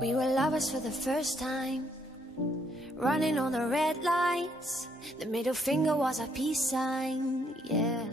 We were lovers for the first time Running on the red lights. The middle finger was our peace sign, yeah.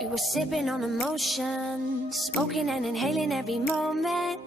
We were sipping on emotion Smoking and inhaling every moment.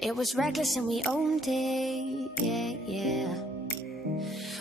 It was reckless and we owned it, yeah, yeah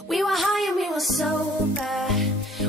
We were high and we were sober.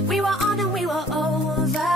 We were on and we were over.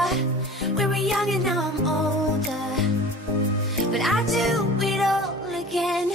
We were young and now I'm older. But I do it all again.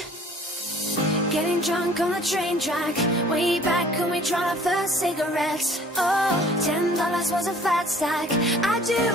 Getting drunk on the train track. Way back when we tried our first cigarettes. Oh, ten dollars was a fat stack. I do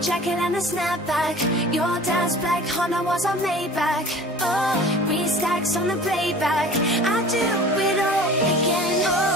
jacket and a snapback. Your dad's black Honda was a Maybach. Oh, three stacks on the playback. I do it all again, oh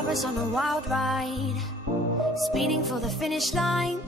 On a wild ride Speeding for the finish line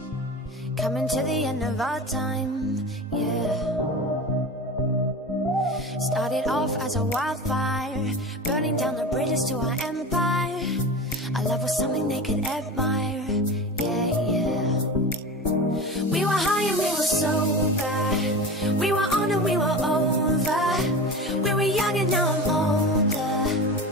Coming to the end of our time, yeah. Started off as a wildfire Burning down the bridges to our empire. Our love was something they could admire,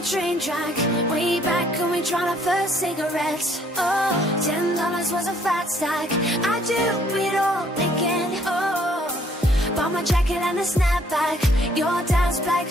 the train track Way back when we tried our first cigarettes. Oh, ten dollars was a fat stack. I do it all again, oh Bought my jacket and a snapback. Your dad's black